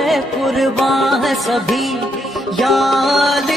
है कुर्बान सभी। याद